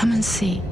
Come and see.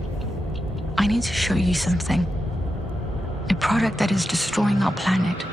I need to show you something. A product that is destroying our planet.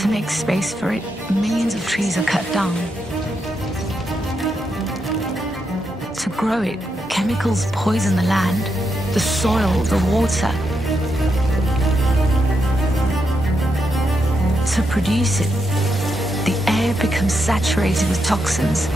To make space for it, millions of trees are cut down. To grow it, chemicals poison the land, the soil, the water. To produce it, the air becomes saturated with toxins.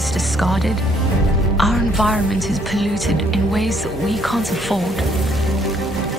Discarded, our environment is polluted in ways that we can't afford.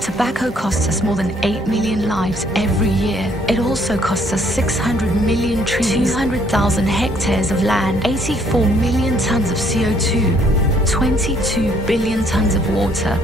Tobacco costs us more than 8 million lives every year. It also costs us 600 million trees, 200,000 hectares of land, 84 million tons of CO2, 22 billion tons of water.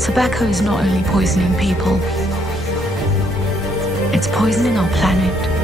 Tobacco is not only poisoning people, it's poisoning our planet.